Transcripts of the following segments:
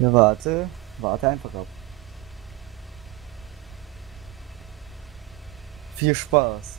Ja, warte. Warte einfach ab. Viel Spaß.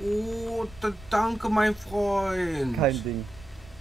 Oh, da, danke, mein Freund. Kein Ding.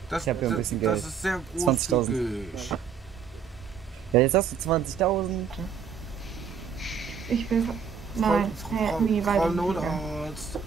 das, ich hab ja ein bisschen das Geld. ist sehr 20.000. großzügig. Ja, jetzt hast du 20.000. Ich will. Nein, Frau, äh, Frau, nee, Frau. Notarzt,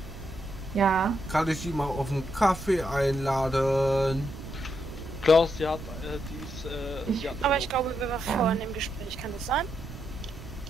Ja, kann ich Sie mal auf einen Kaffee einladen? Klaus, die hat, äh, die ist, äh, die hat- Aber ich glaube, wir waren vorhin im Gespräch. Kann das sein?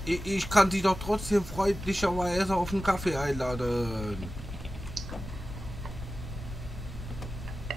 Ich, ich kann Sie doch trotzdem freundlicherweise auf einen Kaffee einladen.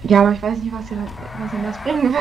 ja, aber ich weiß nicht, was ihr, was ihr das bringen will.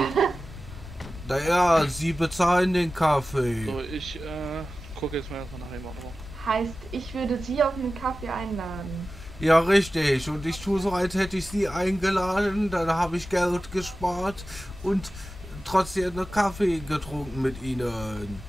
Naja, Sie bezahlen den Kaffee. So, ich, äh, gucke jetzt mal erstmal nach dem Auto. Heißt, ich würde sie auf einen Kaffee einladen. Ja, richtig. Und ich tue so, als hätte ich Sie eingeladen. Dann habe ich Geld gespart und trotzdem einen Kaffee getrunken mit Ihnen.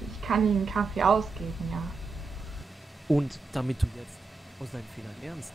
Ich kann ihnen Kaffee ausgeben, ja. Und damit du jetzt aus deinen Fehlern lernst,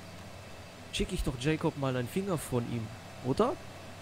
schicke ich doch Jacob mal einen Finger von ihm, oder?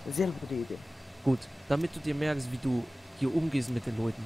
Sehr gute Idee. Gut, damit du dir merkst, wie du hier umgehst mit den Leuten.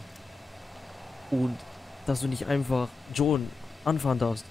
Und dass du nicht einfach John anfahren darfst,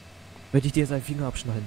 werde ich dir seinen Finger abschneiden.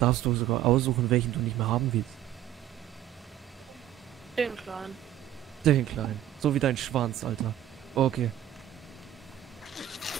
Darfst du sogar aussuchen, welchen du nicht mehr haben willst. Den kleinen. Den kleinen. So wie dein Schwanz, Alter. Okay.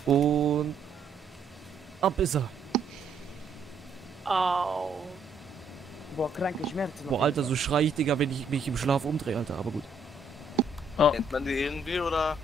Und ab ist er. Au. Boah, kranke Schmerzen. Boah, Alter, so schrei ich, Digga, wenn ich mich im Schlaf umdrehe, Alter. Aber gut. Kennt man die irgendwie oder?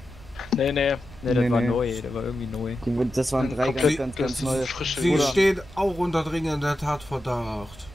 Nee, nee. Ne, das Nee, war nee. neu, das war irgendwie neu. Die- Das waren drei ganz, Sie- ganz, ganz neue. frische Sie Oder- steht auch unter dringender Tatverdacht.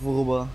Worüber?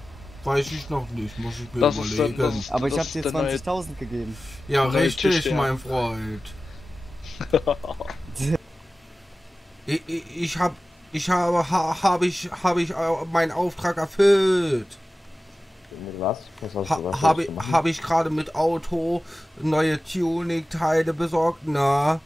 Weiß ich noch nicht, muss ich mir Das ist dann- überlegen. das ist- Aber ich das hab dir ist der neue- 20.000 gegeben. ja, neue richtig, Tischler. mein Freund. ich, ich, ich hab, ich habe, ha, habe ich, habe ich äh, meinen Auftrag erfüllt. Mit was? Was hast Ha, du was habe machen? hab ich gerade mit Auto neue Tuning-Teile besorgt, na?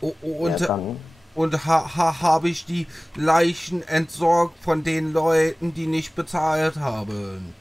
O- o- Und, ja, dann. und ha, ha, habe ich die Leichen entsorgt von den Leuten, die nicht bezahlt haben.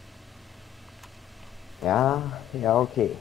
Ja, ja, okay.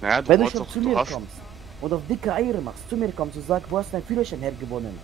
Naja, du Wenn du schon zu mir hast, kommst und auf dicke Eier machst, zu mir kommst und sagst, wo hast du deinen Führerschein hergewonnen?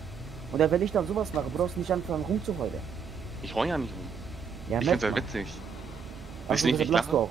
Und dann, wenn ich dann sowas mache, brauchst du nicht anfangen rumzuheulen. ich heul ja nicht rum. Ja, ich find's ja man. witzig. Ach Weißt so, du nicht, wie deshalb ich lachst du lache? auch.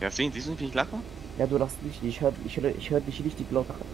Ja, sehen, siehst du nicht, wie ich lache? Ja, du lachst nicht. Ich hör, ich hör, ich hör dich richtig laut lachen.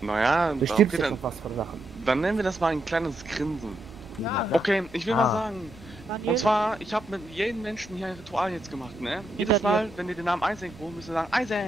Naja, Du stirbst okay, ja dann, fast vor Lachen. dann nennen wir das mal ein kleines Grinsen. Ja. Okay, ich will Ah. mal sagen, Daniel? und zwar, ich habe mit jedem Menschen hier ein Ritual jetzt gemacht, ne? Jedes. Mal, wenn ihr den Namen Isaac ruft, müsst ihr sagen, Isaac!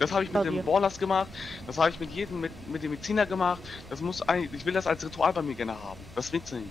Das habe ich mit dem Ballers gemacht, das habe ich mit jedem, mit, mit dem Mediziner gemacht, das muss ein, ich will das als Ritual bei mir gerne haben. Das ist witzig.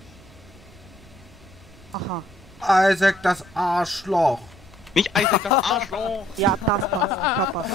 Aha. Isaac, das Arschloch. Nicht Isaac, das Arschloch! Ja, passt, passt, passt.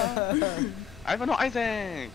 Einfach nur Isaac!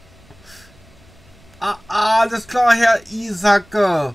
Ah, alles klar, Herr Isacke.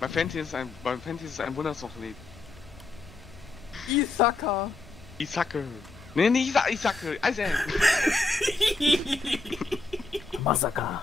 Bei Fantasy ist ein, bei Fantasy ist ein Wundersong-Lied. Isaka! Isacke. Nee, nicht Isa Isacke, Isaac! Massaker.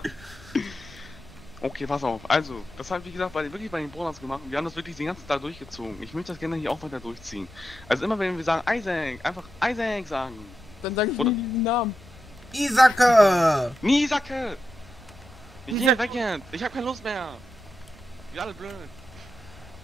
Okay, pass auf. Also, das habe ich wie gesagt bei, wirklich bei den Brawlers gemacht und wir haben das wirklich den ganzen Tag durchgezogen. Ich möchte das gerne hier auch weiter durchziehen. Also immer wenn wir sagen Isaac, einfach Isaac sagen. Dann sag ich Oder- nie diesen Namen. Isacke. Nie Isacke! Ich geh weg jetzt! Ich hab keine Lust mehr! Wir alle blöd.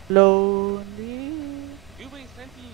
Lonely. Übrigens, Fenty!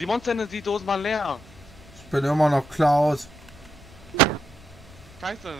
Die Monster die Dosen waren leer! Ich bin immer noch Klaus. Scheiße!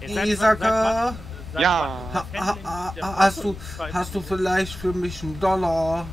Isacke. Ja! Ha, ha, ha, hast du, hast du vielleicht für mich einen Dollar?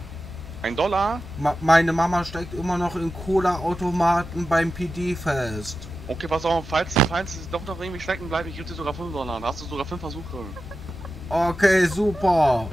Ein Dollar? Ma meine Mama steckt immer noch in Cola-Automaten beim PD fest. Okay, pass auf, falls, falls es doch noch irgendwie stecken bleibt, ich gebe dir sogar 5 Dollar. Da hast du sogar 5 Versuche. Okay, super.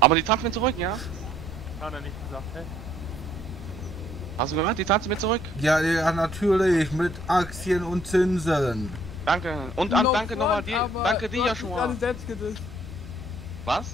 Aber die zahlst mir zurück, ja? Hat er nicht gesagt, hä? Hast du gehört? Die du mir zurück? Ja, ja, natürlich, mit Aktien und Zinsen. Danke. Und an, No danke nochmal aber Danke dir, Joshua. selbst gedisst. Was?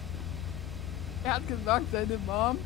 Er hat gesagt, seine Mom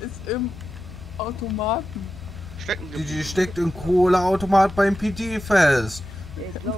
ist im Automaten. Stecken Die, die steckt in Cola-Automat beim PD fest.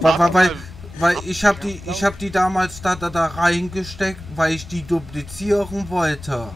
Weil, weil, weil, weil ich habe die, ich habe die damals da, da, da reingesteckt, weil ich die duplizieren wollte.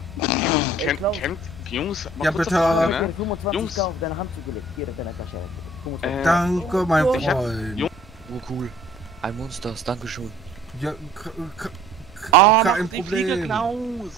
Kennt, kennt, Jungs, mal Ja, bitte. Frage, ne? 25 Jungs. auf deine Hand zugelegt. Hier, deine Tasche. 25. Äh, Danke, mein Ich hab- Freund. Oh cool. Ein Monsters, Dankeschön. Ja, k- Oh, kein die Fliege, Problem. Klaus!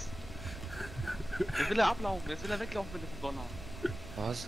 Jetzt will er ablaufen, jetzt will er weglaufen mit dem Donner. Was?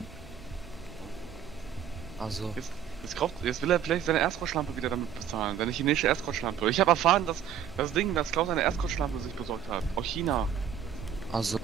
Also, Jetzt, kauft, jetzt will er vielleicht seine Erstkoschlampe wieder damit bezahlen, seine chinesische Erstkoschlampe. Ich habe erfahren, dass das Ding, dass Klaus eine Erstkoschlampe sich besorgt hat, aus China. also,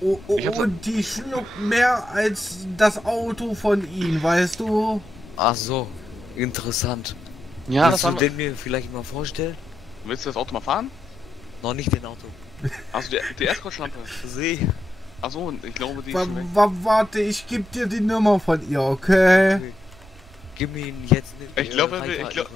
Oh, oh, und die schluckt mehr als das Auto von ihm, weißt du? also, interessant. Ja, Willst das du haben wir. den mir vielleicht mal vorstellen? Willst du das Auto mal fahren? Noch nicht den Auto. Also die, die Erstkoschlampe. See. Achso, und ich glaube, die ist Wa schon weg. wa warte, ich geb dir die Nummer von ihr, okay? Gib mir ihn jetzt nicht. Ich glaube, äh, ich glaub-.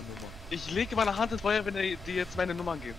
Ich lege meine Hand ins Feuer, wenn er dir jetzt meine Nummer gibt.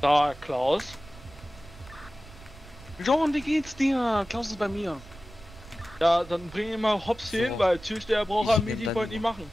Da, Klaus. John, wie geht's dir? Klaus ist bei mir. Ja, dann bring ihn mal hops So. hin, weil Türsteher braucht am Midi-Point nicht machen.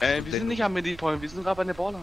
Äh, Und wir sind nicht am Medipoint, wir sind gerade bei den Ballers.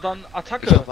Dann Attacke.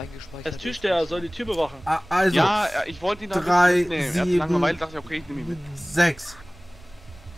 Als Türsteher soll die Tür bewachen. A- Also, ja, äh, ich wollte ihn da Langeweile, dachte ich, okay, ich nehme ihn mit. sechs.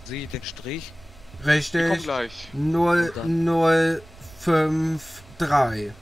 Sieh den Strich. Richtig. gleich. 0, 0, 5, 3.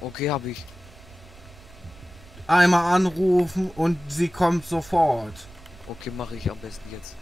Okay, hab ich. Einmal anrufen und sie kommt sofort. Okay, mache ich am besten jetzt.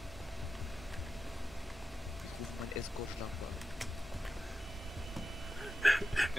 Escort-Schlampe an.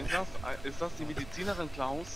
Ist das, äh, ist das die Medizinerin Klaus?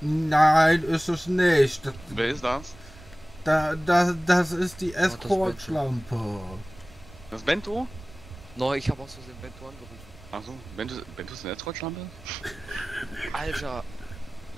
Nein, ist es nicht. Das, Wer ist das? da, das, das ist die das Escort-Schlampe. Das Bento? No, ich habe aus Versehen Bento angerufen. Achso, Bento, Bento ist eine Escort-Schlampe? Alter,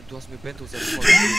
du hast mir Bento selbst vorgegeben.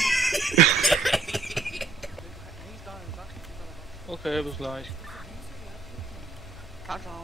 Okay, bis gleich.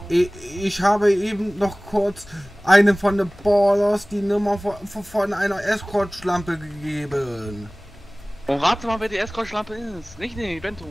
Ich, habe eben noch kurz einem von den Ballers die Nummer von, einer Escort-Schlampe gegeben. Und rate mal, wer die Escort-Schlampe ist. Richtig, Bento.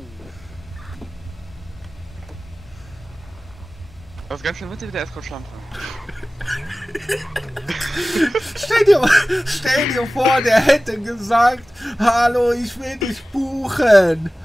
Das ist ganz schön witzig mit der Escort-Schlampe. Stell dir, stell dir vor, der hätte gesagt, hallo, ich will dich buchen.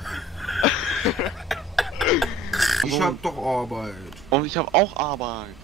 Ich hab doch Arbeit. Und ich habe auch Arbeit.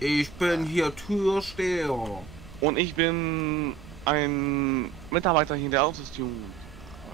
Ich bin hier Türsteher. Und ich bin ein Mitarbeiter hier in der Autostation.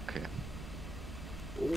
Okay.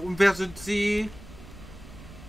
Und wer sind Sie?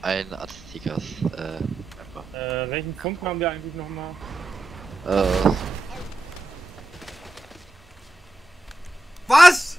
Ein Aztekers, äh, Äh, welchen Punkt haben wir eigentlich nochmal? äh, Was?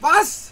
Was?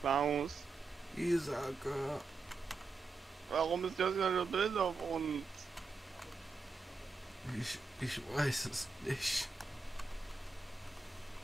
Klaus, Isaka. warum ist das ja so böse auf uns? Ich, ich weiß es nicht.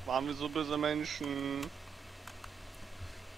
Waren wir so böse Menschen?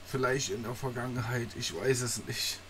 Vielleicht in der Vergangenheit, ich weiß es nicht.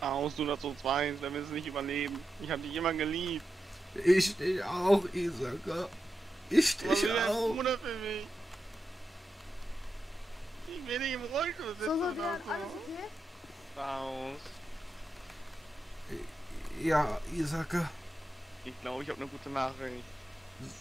Aus, du das so weißt, wenn wir es nicht überleben. Ich habe dich immer geliebt. Ich dich auch, Isaka. Ich Du warst dich auch. Bruder für mich. Ich will nicht im Rollstuhl sitzen. So, so, Björn, alles okay? Klaus, Ja, Isaka, ich glaube, ich habe eine gute Nachricht.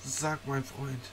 sag mein Freund.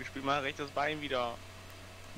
Ich spiele mein rechtes Bein wieder.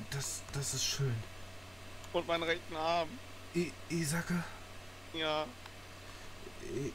Das, das ist schön. Und meinen rechten Arm. I, Isaka, Ja.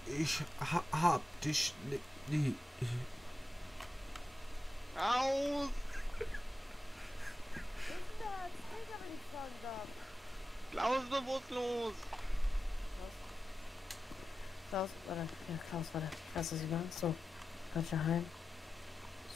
ich ha, hab dich li- lieb. Aus! Klaus bewusstlos! Klaus, warte. Ja, Klaus, warte. Lass es über. So. Falscher Heim.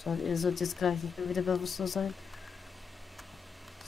So, ihr sollt jetzt gleich nicht mehr wieder bewusstlos sein.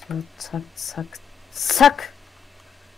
So, zack, zack, zack!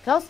Klaus?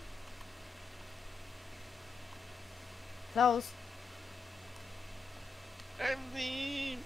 Klaus? MC!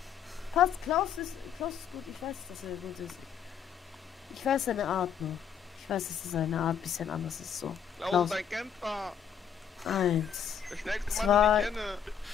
Passt, Klaus ist, Klaus ist gut. Ich weiß, dass er gut ist. Ich weiß seine Art nur. Ich weiß, dass seine Art ein bisschen anders ist. So. Klaus, Klaus. ein Kämpfer! Eins, Zwei. Mann,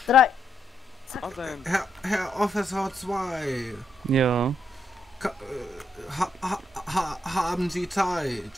drei. Herr, Herr Officer 2, Ja. ka- äh, ha, ha, ha, haben Sie Zeit?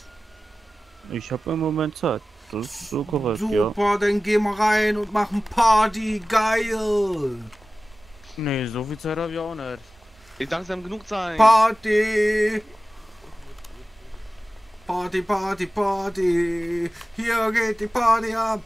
Ich habe im Moment Zeit. Das ist so korrekt, ja. Super, dann gehen wir rein und machen Party, geil! Nee, so viel Zeit habe ich auch nicht. Ich dachte, Sie haben genug Zeit. Party! Party, Party, Party! Hier geht die Party ab!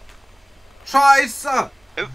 Scheiße!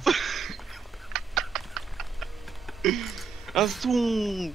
Ach du.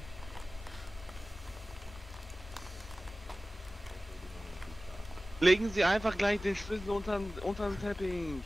Legen Sie einfach gleich den Schlüssel unter, unter den Teppich.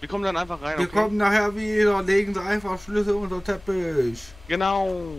Wir kommen dann einfach rein, Wir okay? kommen nachher wieder, legen Sie einfach Schlüssel unter den Teppich. Genau.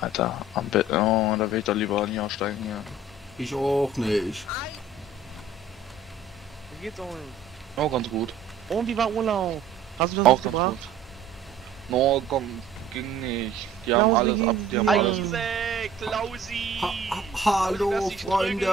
Alter, am Bett. Oh, da will ich doch lieber nicht aussteigen hier. Ich auch nicht. Wie geht's euch? Oh, ganz gut. Und wie war Urlaub? Hast du das Auch ganz gebracht? gut. No, komm, ging nicht. Die haben alles ab. Die haben Eise, alles. Klausi! Hallo, Freunde!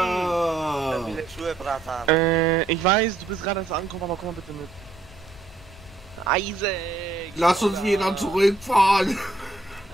Äh, ich weiß, du bist gerade erst angekommen, aber komm mal bitte mit. Isaac! Lass uns wieder zurückfahren.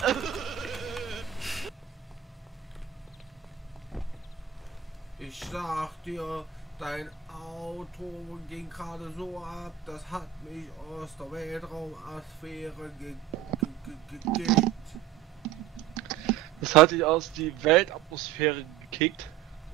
Ich sag dir, dein Auto ging gerade so ab, das hat mich aus der Weltraumasphäre ge ge ge gekickt. Das hat dich aus die Weltatmosphäre gekickt.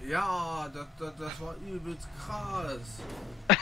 Ja, das, das, das war übelst krass.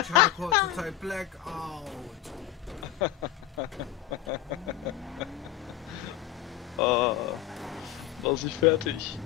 Ich hatte kurze Zeit Blackout. Ah, war ich fertig.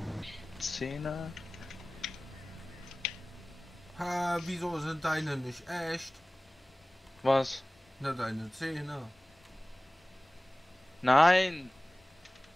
Zähne. Hä, wieso sind deine nicht echt? Was? Na, deine Zähne. Nein!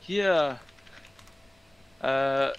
Hier! Äh.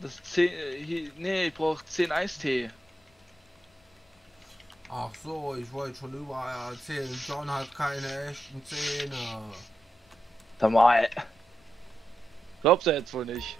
Das 10. Hier, nee, ich brauch 10 Eistee. Ach so, ich wollte schon überall erzählen, John hat keine echten Zähne. Sag mal. Glaubst du jetzt wohl nicht?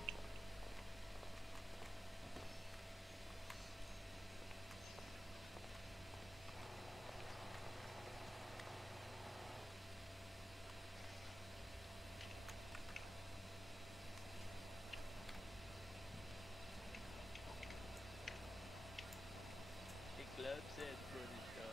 Ich glaub's jetzt wohl nicht, ja.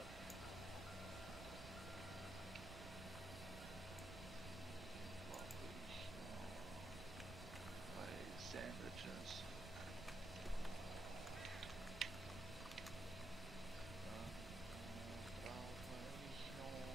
Drei Sandwiches. Dann brauche ich noch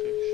Fisch.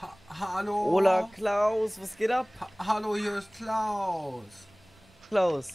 Ha Hallo? Hola Klaus, was geht ab? Ha Hallo, hier ist Klaus. Klaus.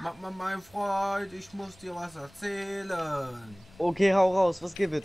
Ma ma mein Freund, ich muss dir was erzählen. Okay, hau raus, was gibt es?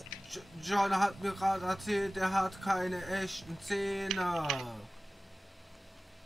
John hat mir gerade erzählt, er hat keine echten Zähne.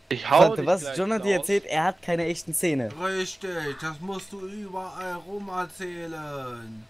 Ich hau Warte, dich was? John hat dir erzählt, er hat keine echten Zähne. Richtig, das musst du überall rum erzählen.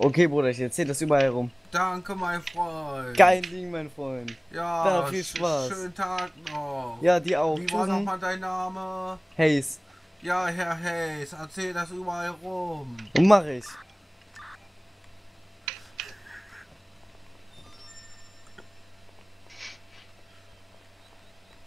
Okay, Bruder, ich erzähl das überall rum. Danke, mein Freund. Kein Ding, mein Freund. Ja, Dann viel Spaß. Schönen Tag noch. Ja, dir auch. Wie war Tschüssen. nochmal dein Name? Hayes. Ja, Herr Hayes, erzähl das überall rum. Mach ich.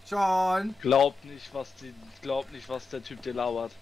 John. Glaub nicht, was die, glaub nicht, was der Typ dir labert.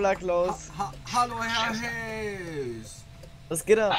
Hola Klaus. Ha Hallo, Herr Hayes. Was geht ab?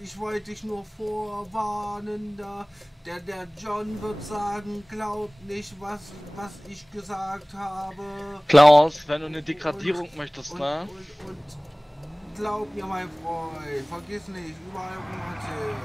Ich wollte dich nur vorwarnen, da der, der John wird sagen, glaub nicht, was, was ich gesagt habe. Klaus, wenn du eine Degradierung möchtest, ne? Und, und glaub mir, mein Freund, vergiss nicht, überall rum erzählen.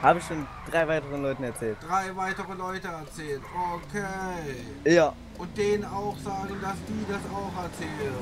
Habe ich schon drei weiteren Leuten erzählt. Drei weitere Leute erzählt, okay. Ja. Und denen auch sagen, dass die das auch erzählen.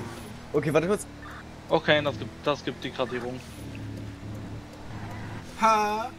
Okay, warte kurz. Okay, das gibt, das gibt Degradierung. Ha?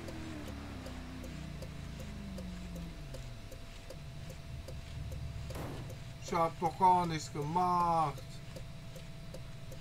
Ich hab doch gar nichts gemacht.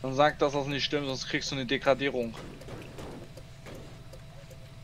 Dann sag, dass das nicht stimmt, sonst kriegst du eine Degradierung.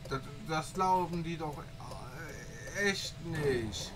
Das, das glauben die doch äh, echt nicht.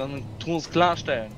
Dann tun es klarstellen.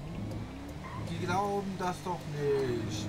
Die glauben das doch nicht.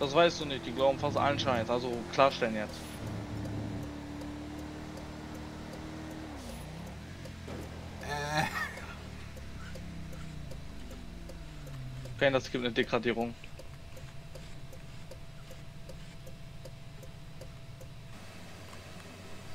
Das weißt du nicht, die glauben fast allen Scheiß. Also klarstellen jetzt. Äh, Okay, das gibt eine Degradierung.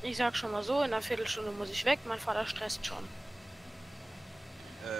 Ich sag schon mal so, in einer Viertelstunde muss ich weg, mein Vater stresst schon.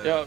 Ja.